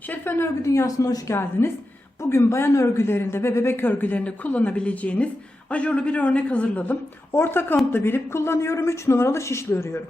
Şerifen Örgü Dünyası'na hoş geldiniz. Bugün bayan örgülerinde ve bebek örgülerinde kullanabileceğiniz ajurlu bir örnek hazırladım. Orta kantta bir ip kullanıyorum. 3 numaralı şişli örüyorum.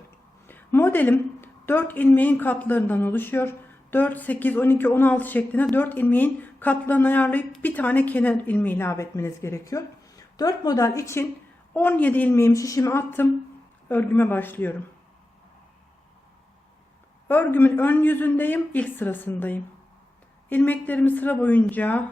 Modelim 4 ilmeğin katlarından oluşuyor. 4, 8, 12, 16 şeklinde 4 ilmeğin katlarını ayarlayıp bir tane kenar ilmeği ilave etmeniz gerekiyor. 4 model için 17 ilmeğimi şişime attım. Örgüme başlıyorum. Örgümün ön yüzündeyim, ilk sırasındayım. İlmeklerimi sıra boyunca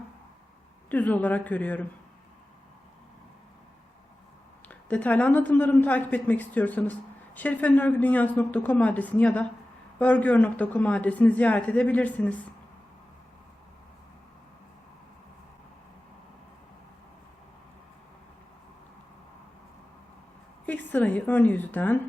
düz olarak örüyorum. Detaylı anlatımlarımı takip etmek istiyorsanız şerifenörgüdünyası.com adresini ya da örgüör.com adresini ziyaret edebilirsiniz. İlk sırayı ön yüzden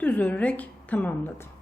düz örerek tamamladım.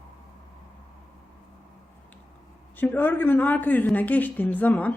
Şimdi örgümün arka yüzüne geçtiğim zaman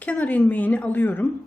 kenar ilmeğini alıyorum.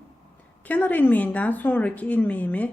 Kenar ilmeğinden sonraki ilmeğimi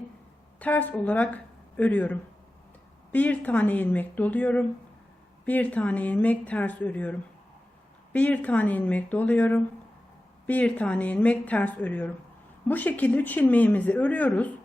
ters olarak örüyorum. Bir tane ilmek doluyorum. Bir tane ilmek ters örüyorum. Bir tane ilmek doluyorum. Bir tane ilmek ters örüyorum. Bu şekilde 3 ilmeğimizi örüyoruz.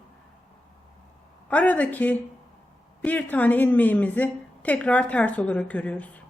Aradaki bir tane ilmeğimizi tekrar ters olarak örüyoruz.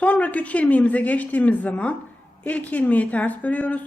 Sonraki 3 ilmeğimize geçtiğimiz zaman ilk ilmeği ters örüyoruz.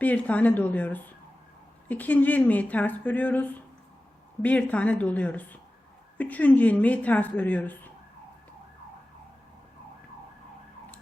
Bir tane doluyoruz. İkinci ilmeği ters örüyoruz. Bir tane doluyoruz. Üçüncü ilmeği ters örüyoruz.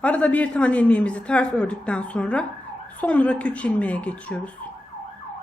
Arada bir tane ilmeğimizi ters ördükten sonra sonraki 3 ilmeğe geçiyoruz.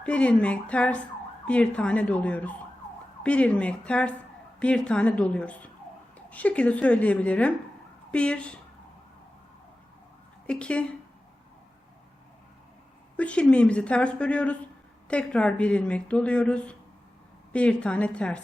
Bir ilmek ters, bir tane doluyoruz. Bir ilmek ters, bir tane doluyoruz. Şu şekilde söyleyebilirim. 1 2 3 ilmeğimizi ters örüyoruz. Tekrar bir ilmek doluyoruz. Bir tane ters.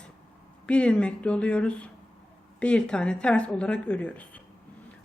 Bir ilmek doluyoruz. Bir tane ters olarak örüyoruz.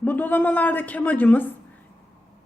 Bu dolamalardaki amacımız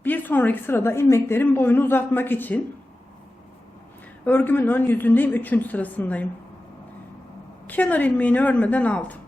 bir sonraki sırada ilmeklerin boyunu uzatmak için. Örgümün ön yüzündeyim. 3. sırasındayım. Kenar ilmeğini örmeden aldım.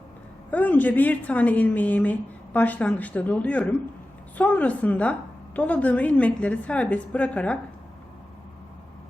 Önce bir tane ilmeğimi başlangıçta doluyorum. Sonrasında doladığım ilmekleri serbest bırakarak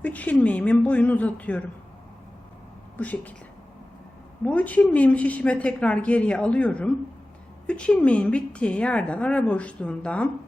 3 ilmeğimin boyunu uzatıyorum. Bu şekilde. Bu 3 ilmeğimi şişime tekrar geriye alıyorum. 3 ilmeğin bittiği yerden ara boşluğundan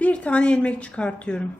bir tane ilmek çıkartıyorum.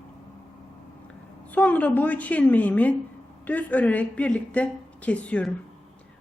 Sonra bu 3 ilmeğimi düz örerek birlikte kesiyorum.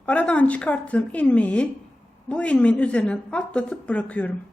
Aradan çıkarttığım ilmeği bu ilmeğin üzerinden atlatıp bırakıyorum.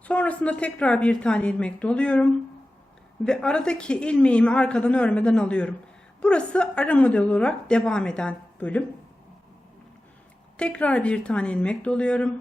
Sonrasında tekrar bir tane ilmek doluyorum. Ve aradaki ilmeğimi arkadan örmeden alıyorum. Burası ara model olarak devam eden bölüm. Tekrar bir tane ilmek doluyorum.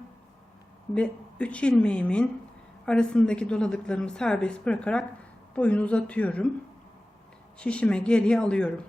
Ve 3 ilmeğimin arasındaki doladıklarımı serbest bırakarak boyunu uzatıyorum. Şişime geriye alıyorum.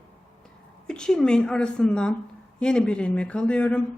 3 ilmeğin arasından yeni bir ilmek alıyorum.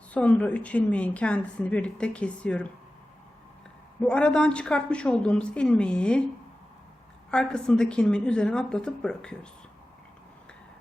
Sonra 3 ilmeğin kendisini birlikte kesiyorum. Bu aradan çıkartmış olduğumuz ilmeği arkasındaki ilmeğin üzerine atlatıp bırakıyoruz.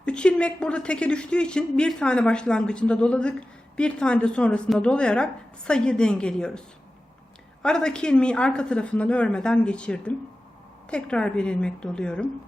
3 ilmek burada teke düştüğü için bir tane başlangıcında doladık. Bir tane de sonrasında dolayarak sayıyı dengeliyoruz. Aradaki ilmeği arka tarafından örmeden geçirdim. Tekrar bir ilmek doluyorum.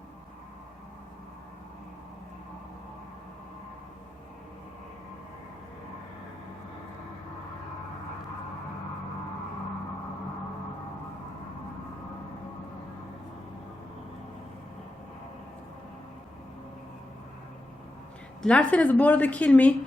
Dilerseniz bu aradaki ilmeği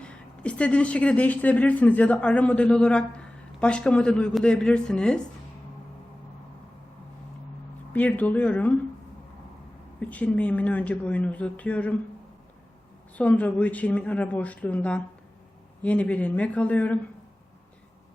istediğiniz şekilde değiştirebilirsiniz ya da ara model olarak başka model uygulayabilirsiniz. Bir doluyorum. 3 ilmeğimin önce boyunu uzatıyorum. Sonra bu 3 ilmeğin ara boşluğundan yeni bir ilmek alıyorum.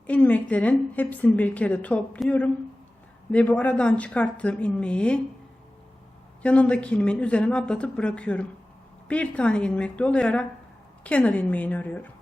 İlmeklerin hepsini bir kere topluyorum ve bu aradan çıkarttığım ilmeği yanındaki ilmeğin üzerine atlatıp bırakıyorum bir tane ilmek dolayarak kenar ilmeğini örüyorum.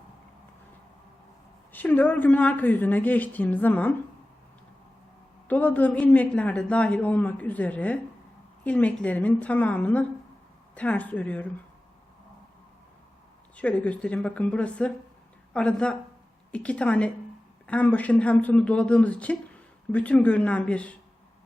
Şimdi örgümün arka yüzüne geçtiğim zaman doladığım ilmeklerde dahil olmak üzere ilmeklerimin tamamını ters örüyorum. Şöyle göstereyim bakın burası arada iki tane hem başını hem sonunu doladığımız için bütün görünen bir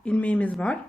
ilmeğimiz var.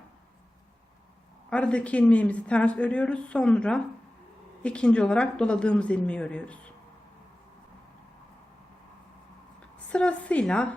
Aradaki ilmeğimizi ters örüyoruz. Sonra ikinci olarak doladığımız ilmeği örüyoruz. Sırasıyla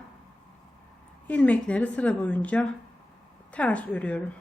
ilmekleri sıra boyunca ters örüyorum.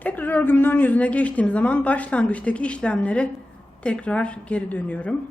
Tekrar örgümün ön yüzüne geçtiğim zaman başlangıçtaki işlemleri tekrar geri dönüyorum.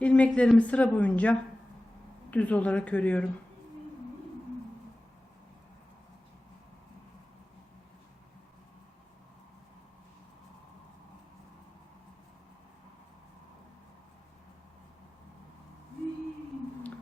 İlmeklerimi sıra boyunca düz olarak örüyorum.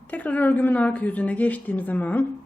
Tekrar örgümün arka yüzüne geçtiğim zaman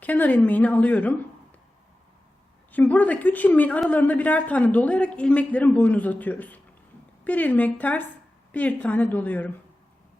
kenar ilmeğini alıyorum. Şimdi buradaki 3 ilmeğin aralarında birer tane dolayarak ilmeklerin boyunu uzatıyoruz. Bir ilmek ters, bir tane doluyorum.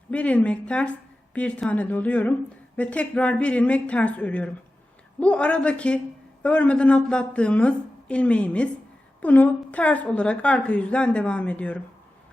Bir ilmek ters, bir tane doluyorum ve tekrar bir ilmek ters örüyorum. Bu aradaki örmeden atlattığımız ilmeğimiz. Bunu ters olarak arka yüzden devam ediyorum.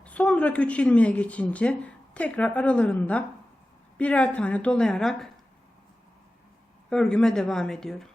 Sonraki 3 ilmeğe geçince tekrar aralarında birer tane dolayarak örgüme devam ediyorum.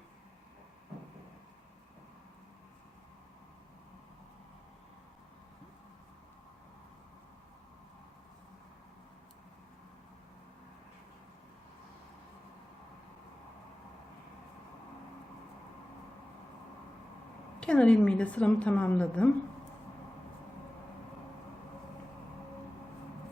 Kenar ilmeğiyle sıramı tamamladım.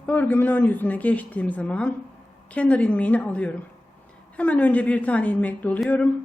Örgümün ön yüzüne geçtiğim zaman kenar ilmeğini alıyorum. Hemen önce bir tane ilmek doluyorum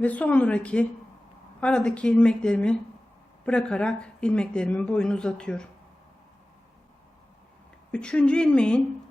ve sonraki aradaki ilmeklerimi bırakarak ilmeklerimin boyunu uzatıyorum. Üçüncü ilmeğin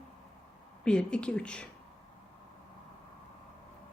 1 2 3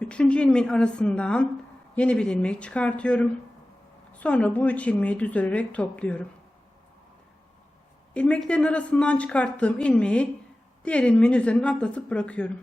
Üçüncü ilmeğin arasından yeni bir ilmek çıkartıyorum. Sonra bu üç ilmeği düz topluyorum. İlmeklerin arasından çıkarttığım ilmeği diğer ilmeğin üzerine atlatıp bırakıyorum.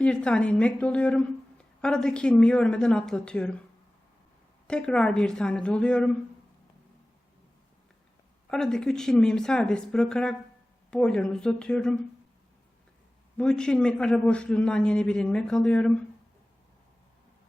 Bir tane ilmek doluyorum. Aradaki ilmeği örmeden atlatıyorum. Tekrar bir tane doluyorum. Aradaki 3 ilmeğimi serbest bırakarak boylarını uzatıyorum. Bu 3 ilmeğin ara boşluğundan yeni bir ilmek alıyorum.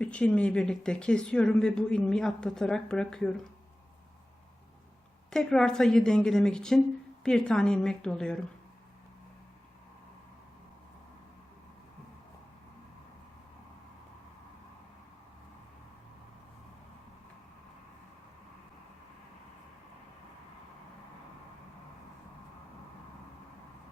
3 ilmeği birlikte kesiyorum ve bu ilmeği atlatarak bırakıyorum. Tekrar sayıyı dengelemek için bir tane ilmek doluyorum.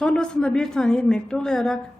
Sonrasında bir tane ilmek dolayarak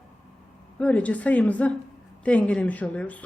böylece sayımızı dengelemiş oluyoruz.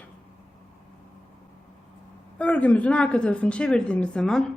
Örgümüzün arka tarafını çevirdiğimiz zaman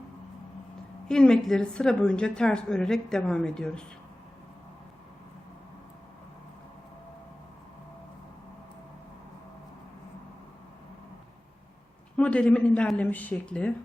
ilmekleri sıra boyunca ters örerek devam ediyoruz. Modelimin ilerlemiş şekli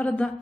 Arada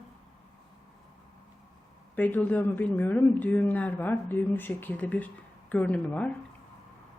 belli oluyor mu bilmiyorum. Düğümler var. Düğümlü şekilde bir görünümü var.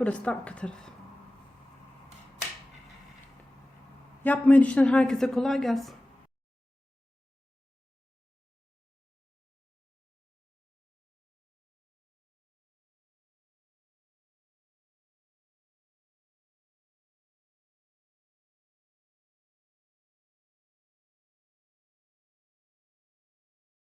Burası da arka taraf. Yapmayı düşünen herkese kolay gelsin.